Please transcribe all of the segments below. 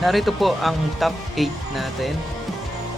Narito po ang top 8 natin,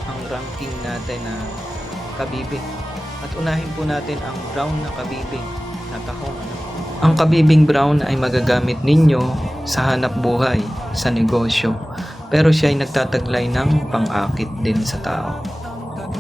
ang ranking natin na kabibing. At unahin po natin ang brown na kabibing na tahong. Ang kabibing brown ay magagamit ninyo sa hanap buhay, sa negosyo. Pero siya ay nagtataglay ng pang-akit din sa tao.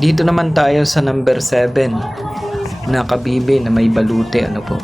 Dito naman tayo sa number 7 na kabibi na may balute ano po.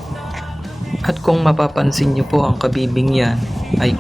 At kung mapapansin nyo po ang kabibing yan ay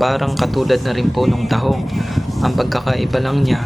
parang katulad na rin po nung tahong. Ang pagkakaiba lang niya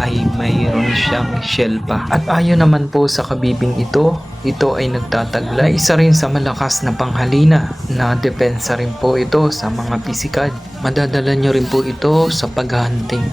ay mayroon siyang shell pa. At ayon naman po sa kabibing ito, ito ay nagtataglay isa rin sa malakas na panghalina na depensa rin po ito sa mga pisikal. Madadala nyo rin po ito sa paghahunting.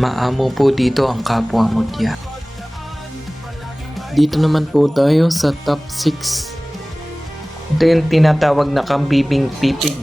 Maamo po dito ang kapwa mutya. Dito naman po tayo sa top 6 ito yung tinatawag na kambibing pipig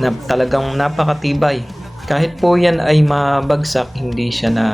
na talagang napakatibay. Kahit po yan ay mabagsak, hindi siya na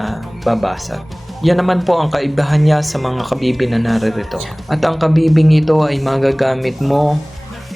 babasag. Yan naman po ang kaibahan niya sa mga kabibi na naririto. At ang kabibing ito ay magagamit mo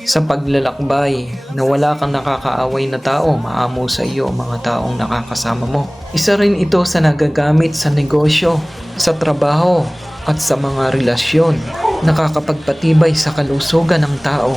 sa paglalakbay na wala kang nakakaaway na tao, maamo sa iyo ang mga taong nakakasama mo. Isa rin ito sa nagagamit sa negosyo, sa trabaho, at sa mga relasyon nakakapagpatibay sa kalusugan ng tao.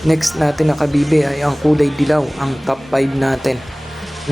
Next natin na kabibe ay ang kulay dilaw, ang top 5 natin.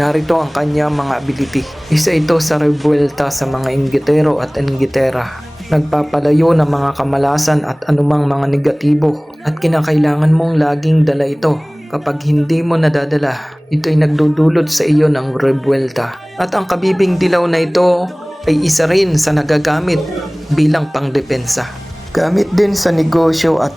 Narito ang kanyang mga ability. Isa ito sa revuelta sa mga inggitero at inggitera. Nagpapalayo ng mga kamalasan at anumang mga negatibo at kinakailangan mong laging dala ito. Kapag hindi mo nadadala, ito ay nagdudulot sa iyo ng revuelta. At ang kabibing dilaw na ito ay isa rin sa nagagamit bilang pangdepensa. Gamit din sa negosyo at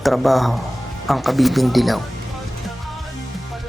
trabaho ang kabibing dilaw.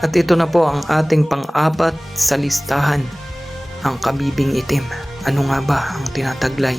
At ito na po ang ating pang-apat sa listahan, ang kabibing itim. Ano nga ba ang tinataglay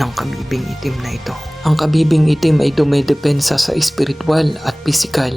ng kabibing itim na ito? Ang kabibing itim ay dumedepensa sa espiritual at pisikal.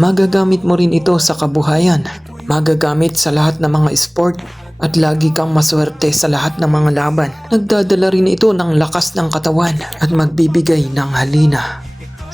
Magagamit mo rin ito sa kabuhayan. Magagamit sa lahat ng mga sport at lagi kang maswerte sa lahat ng mga laban. Nagdadala rin ito ng lakas ng katawan at magbibigay ng halina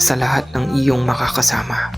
sa lahat ng iyong makakasama.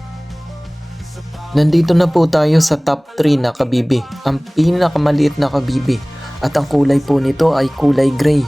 Nandito na po tayo sa top 3 na kabibi, ang pinakamaliit na kabibi at ang kulay po nito ay kulay gray.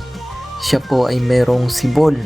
Siya po ay merong sibol.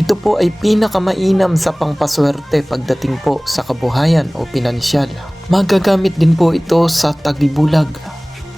Ito po ay pinakamainam sa pangpaswerte pagdating po sa kabuhayan o pinansyal. Magagamit din po ito sa tagibulag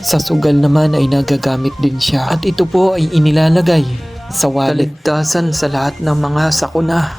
sa sugal naman ay nagagamit din siya at ito po ay inilalagay sa wallet. Kaligtasan sa lahat ng mga sakuna.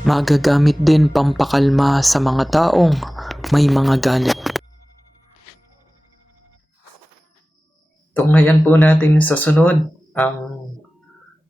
Magagamit din pampakalma sa mga taong may mga galit. Tunghayan po natin sa sunod ang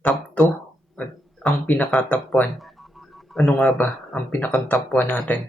top 2 at ang pinaka top 1. Ano nga ba ang pinaka top 1 natin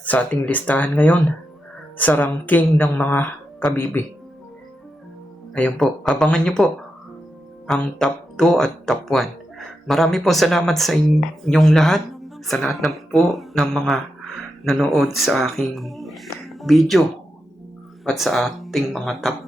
sa ating listahan ngayon sa ranking ng mga kabibi. Ayun po, abangan nyo po ang top 2 at top 1. Marami po salamat sa inyong lahat, sa lahat ng po ng mga nanood sa aking video at sa ating mga top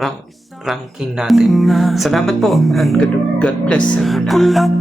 rank, ranking natin. Salamat po and God, God bless sa inyo lahat.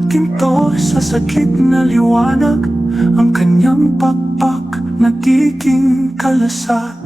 Sa sakit na liwanag Ang kanyang pakpak nagiging kalasak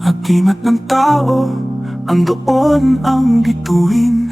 Agimat ng tao ang doon ang bituin.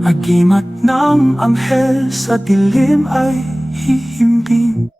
Agimat ng anghel sa dilim ay hihimbing